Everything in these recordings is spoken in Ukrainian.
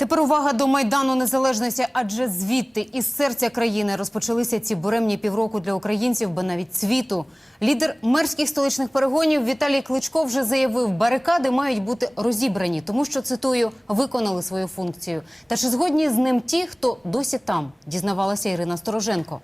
Тепер увага до майдану незалежності, адже звідти із серця країни розпочалися ці буремні півроку для українців, бо навіть світу. Лідер мерських столичних перегонів Віталій Кличко вже заявив, барикади мають бути розібрані, тому що цитую виконали свою функцію. Та чи згодні з ним ті, хто досі там, дізнавалася Ірина Стороженко.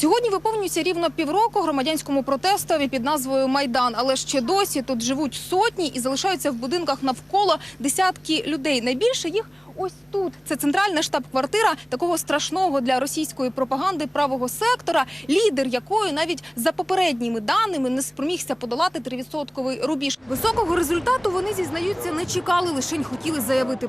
Сьогодні виповнюється рівно півроку громадянському протестові під назвою Майдан. Але ще досі тут живуть сотні і залишаються в будинках навколо десятки людей. Найбільше їх ось тут. Це центральна штаб-квартира такого страшного для російської пропаганди правого сектора, лідер якої навіть за попередніми даними не спромігся подолати 3% рубіж. Високого результату вони зізнаються не чекали, лише хотіли заявити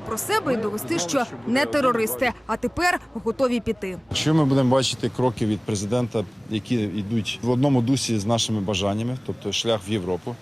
про себе і довести, що не терористи, а тепер готові піти. Якщо ми будемо бачити кроки від президента, які йдуть в одному дусі з нашими бажаннями, тобто шлях в Європу,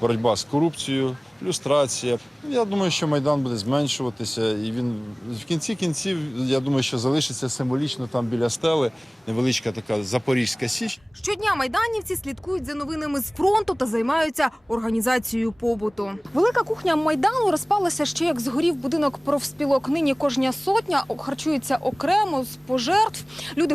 боротьба з корупцією, люстрація. Я думаю, що майдан буде зменшуватися, і він в кінці кінців, я думаю, що залишиться символічно там біля стели невеличка така запорізька січ. Щодня майданівці слідкують за новинами з фронту та займаються організацією побуту. Велика кухня майдану розпалася ще як згорів будинок профспілок. Нині кожня сотня харчується окремо з пожертв. Люди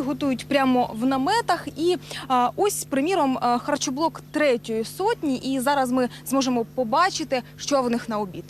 готують прямо в наметах. І а, ось, приміром, харчоблок третьої сотні. І зараз ми зможемо побачити, що в них на обід.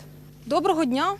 Доброго дня!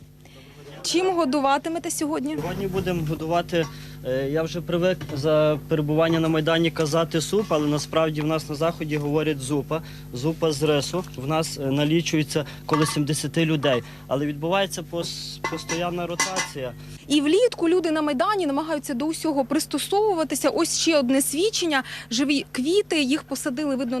Чим годуватимете сьогодні? Сьогодні будемо годувати. Е, Я вже привик за перебування на майдані казати суп, але насправді в нас на заході говорять зупа. Зупа з рису. В нас е, налічується коло 70 людей, але відбувається пос- постійна ротація. І влітку люди на майдані намагаються до усього пристосовуватися. Ось ще одне свідчення: живі квіти. Їх посадили видно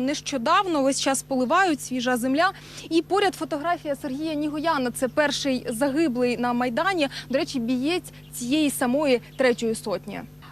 нещодавно. Весь час поливають свіжа земля. І поряд фотографія Сергія Нігояна. Це перший загиблий на майдані. До речі, бієць цієї самої третьої сотні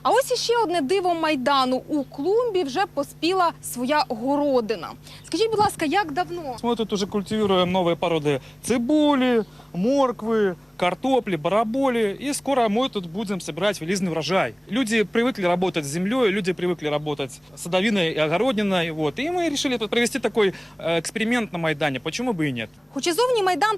А ось іще одне диво майдану. У клумбі вже поспіла своя городина. Скажіть, будь ласка, як давно? Мы тут уже культивируем новые породы цибули, морквы, картопли, бараболи. И скоро мы тут будем собирать вылизный урожай. Люди привыкли работать с землей, люди привыкли работать с садовиной и огородиной. Вот. И мы решили тут провести такой э, эксперимент на Майдане. Почему бы и нет? Хоча зовні майдан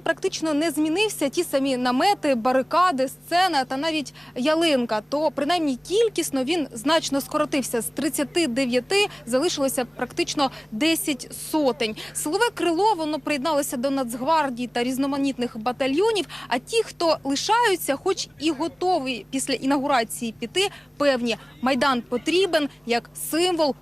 практично не змінився, ті самі намети, барикади, сцена та навіть ялинка, то принаймні кількісно він значно скоротився. З 39 залишилося практично 10 сотень. Силове крило воно приєдналося до Нацгвардії та різноманітних батальйонів. А ті, хто лишаються, хоч і готові після інаугурації піти, певні майдан потрібен як символ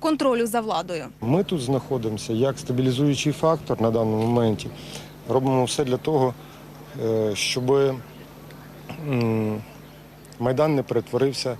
контролю за владою. Ми тут знаходимося як стабілізуючий фактор на даному моменті. Робимо все для того, е, щоб Майдан не перетворився,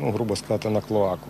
ну, грубо сказати, на клоаку.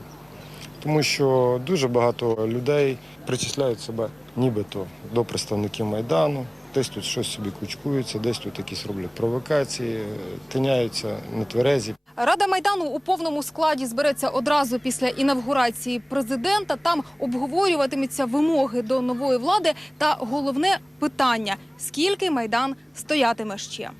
Тому що дуже багато людей причисляють себе нібито до представників Майдану, десь тут щось собі кучкуються, десь тут якісь роблять провокації, тиняються нетверезі. Рада майдану у повному складі збереться одразу після інавгурації президента. Там обговорюватимуться вимоги до нової влади та головне питання: скільки майдан стоятиме ще.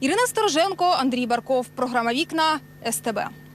Ірина Стороженко, Андрій Барков, програма Вікна СТБ.